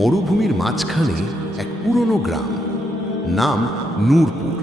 মরুভূমির মাঝখানে এক পুরনো গ্রাম, নাম নূরপুর।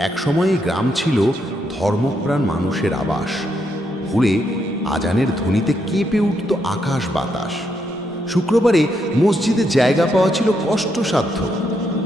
একসময় এই গ্রাম ছিল ধর্মপ্রাণ মানুষের আবাস। ভোরে আজানের ধ্বনিতে কেঁপে উঠত আকাশ বাতাস। শুক্রবারে মসজিদে জায়গা পাওয়া ছিল কষ্টসাধ্য।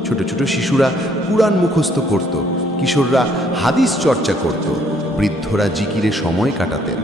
ছোট ছোট শিশুরা কুরআন মুখস্থ করত, কিশোররা হাদিস চর্চা করত, বৃদ্ধরা জিকিরে সময় কাটাতেন।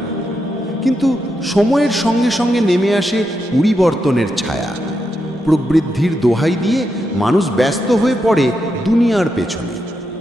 কিন্তু সময়ের সঙ্গে সঙ্গে নেমে আসে পরিবর্তনের ছায়া। প্রবৃদ্ধির দোহাই দিয়ে মানুষ ব্যস্ত হয়ে পড়ে দুনিয়ার পেছনে।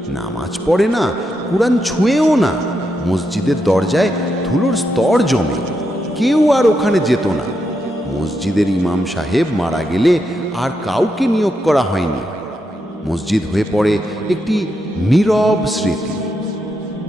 নামাজ পড়ে না, কোরআন ছুঁয়েও না, মসজিদের দরজায় ধুলোর স্তর জমে, কেউ আর ওখানে যেত না। মসজিদের ইমাম সাহেব মারা গেলে আর কাউকে নিয়োগ করা হয়নি। মসজিদ হয়ে পড়ে একটি নীরব স্মৃতি।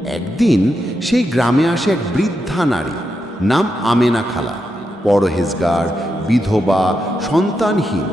একদিন সেই গ্রামে আসে এক বৃদ্ধা নারী, নাম আমেনা খালা, পরহেজগার বিধবা সন্তানহীন।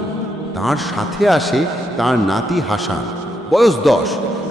তার সাথে আসে তার নাতি হাসান। বয়স দশ।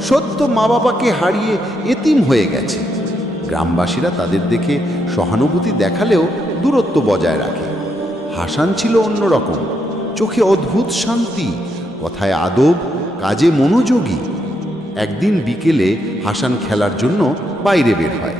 সত্য মা বাবাকে হারিয়ে এতিম হয়ে গেছে। গ্রামবাসীরা তাদের দেখে সহানুভূতি দেখালেও দূরত্ব বজায় রাখে। হাসান ছিল অন্যরকম। চোখে অদ্ভুত শান্তি, কথায় আদব, কাজে মনোযোগী। একদিন বিকেলে হাসান খেলার জন্য বাইরে বের হয়।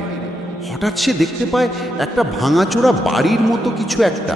হঠাৎ সে দেখতে পায় একটা ভাঙাচোরা বাড়ির মতো কিছু একটা।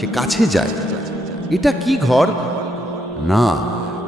সে কাছে যায়। এটা কি ঘর? না,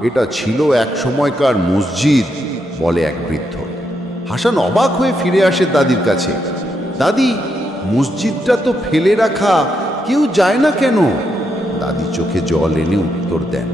এটা ছিল এক সময়কার মসজিদ, বলে এক বৃদ্ধ। হাসান অবাক হয়ে ফিরে আসে দাদির কাছে। দাদি, মসজিদটা তো ফেলে রাখা, কেউ যায় না কেন? দাদি চোখে জল এনে উত্তর দেন,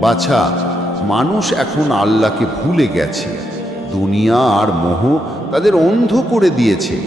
বাছা, মানুষ এখন আল্লাহকে ভুলে গেছে। দুনিয়া আর মোহ তাদের অন্ধ করে দিয়েছে।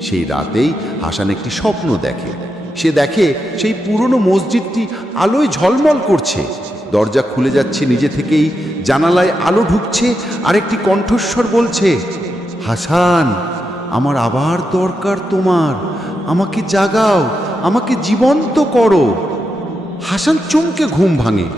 সেই রাতেই হাসান একটি স্বপ্ন দেখে। সে দেখে সেই পুরনো মসজিদটি আলোয় ঝলমল করছে। দরজা খুলে যাচ্ছে নিজে থেকেই, জানালায় আলো ঢুকছে আর একটি কণ্ঠস্বর বলছে, হাসান, আমার আবার দরকার তোমার। আমাকে জাগাও, আমাকে জীবন্ত করো। হাসান চমকে ঘুম ভাঙে।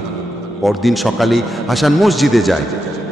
পরদিন সকালে হাসান মসজিদে যায়।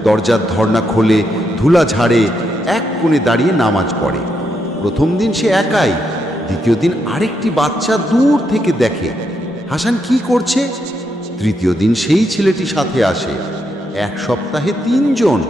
দরজার ধর্না খোলে, ধুলা ঝাড়ে, এক কোণে দাঁড়িয়ে নামাজ পড়ে। প্রথম দিন সে একাই দ্বিতীয় দিন আরেকটি বাচ্চা দূর থেকে দেখে। হাসান কি করছে? তৃতীয় দিন সেই ছেলেটি সাথে আসে। এক সপ্তাহে তিনজন,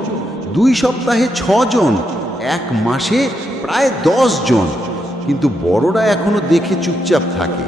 দুই সপ্তাহে ছজন, এক মাসে প্রায় দশ জন কিন্তু বড়রা এখনও দেখে চুপচাপ থাকে।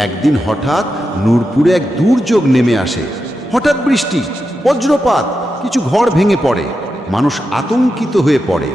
একদিন হঠাৎ নূরপুরে এক দুর্যোগ নেমে আসে। হঠাৎ বৃষ্টি, বজ্রপাত, কিছু ঘর ভেঙে পড়ে। মানুষ আতঙ্কিত হয়ে পড়ে।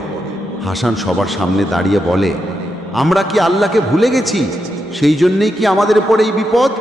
হাসান সবার সামনে দাঁড়িয়ে বলে আমরা কি আল্লাহকে ভুলে গেছি? সেই জন্যেই কি আমাদের পরে এই বিপদ?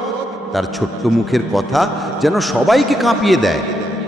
তার ছোট্ট মুখের কথা যেন সবাইকে কাঁপিয়ে দেয়।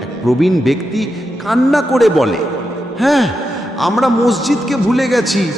এক প্রবীণ ব্যক্তি কান্না করে বলে হ্যাঁ আমরা মসজিদকে ভুলে গেছি।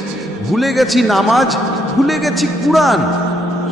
ভুলে গেছি নামাজ, ভুলে গেছি কুরআন।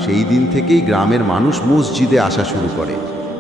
সেই দিন থেকেই গ্রামের মানুষ মসজিদে আসা শুরু করে।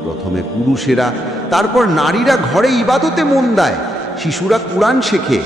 প্রথমে পুরুষেরা, তারপর নারীরা ঘরে ইবাদতে মন দেয়। শিশুরা কোরআন শেখে।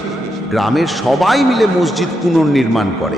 গ্রামের সবাই মিলে মসজিদ পুনর্নির্মাণ করে।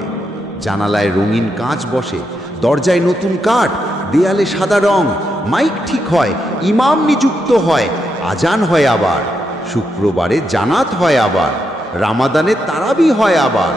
জানালায় রঙিন কাঁচ বসে, দরজায় নতুন কাঠ, দেয়ালে সাদা রং, মাইক ঠিক হয়, ইমাম নিযুক্ত হয়, আজান হয় আবার, শুক্রবারে জানাত হয় আবার, রামাদানে তারাবি হয় আবার।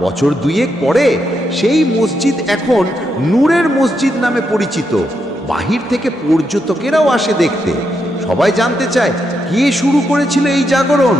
বছর দুয়েক পরে সেই মসজিদ এখন নূরের মসজিদ নামে পরিচিত, বাহির থেকে পর্যটকেরাও আসে দেখতে। সবাই জানতে চায়, কে শুরু করেছিল এই জাগরণ?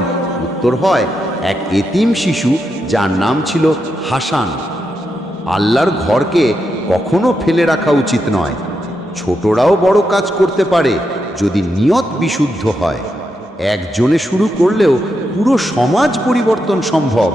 উত্তর হয়, এক এতিম শিশু যার নাম ছিল হাসান। আল্লাহর ঘরকে কখনো ফেলে রাখা উচিত নয়। ছোটরাও বড় কাজ করতে পারে, যদি নিয়ত বিশুদ্ধ হয়। একজনে শুরু করলেও পুরো সমাজ পরিবর্তন সম্ভব।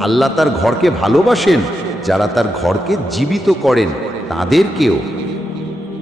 আল্লাহ তার ঘরকে ভালোবাসেন, যারা তার ঘরকে জীবিত করেন, তাদেরকেও।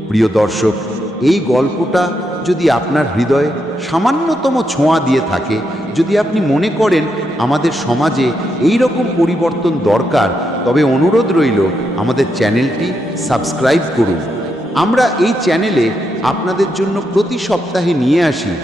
প্রিয় দর্শক, এই গল্পটা যদি আপনার হৃদয়ে সামান্যতম ছোঁয়া দিয়ে থাকে, যদি আপনি মনে করেন আমাদের সমাজে এই রকম পরিবর্তন দরকার তবে অনুরোধ রইল, আমাদের চ্যানেলটি সাবস্ক্রাইব করুন। আমরা এই চ্যানেলে আপনাদের জন্য প্রতি সপ্তাহে নিয়ে আসি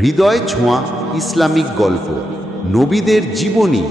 হৃদয় ছোঁয়া ইসলামিক গল্প, নবীদের জীবনী,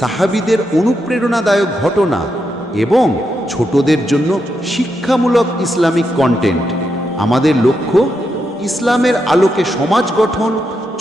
সাহাবিদের অনুপ্রেরণাদায়ক ঘটনা এবং ছোটদের জন্য শিক্ষামূলক ইসলামিক কন্টেন্ট আমাদের লক্ষ্য, ইসলামের আলোকে সমাজ গঠন,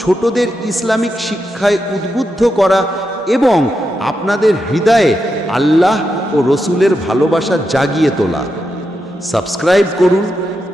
ছোটদের ইসলামিক শিক্ষায় উদ্বুদ্ধ করা এবং আপনাদের হৃদয়ে আল্লাহ ও রসুলের ভালোবাসা জাগিয়ে তোলা। সাবস্ক্রাইব করুন,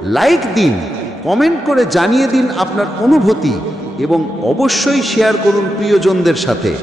লাইক দিন, কমেন্ট করে জানিয়ে দিন আপনার অনুভূতি এবং অবশ্যই শেয়ার করুন প্রিয়জনদের সাথে।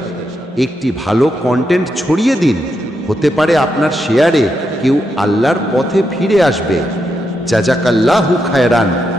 একটি ভালো কন্টেন্ট ছড়িয়ে দিন, হতে পারে আপনার শেয়ারে কেউ আল্লাহর পথে ফিরে আসবে। যা জাজাকাল্লাহু খায়রান।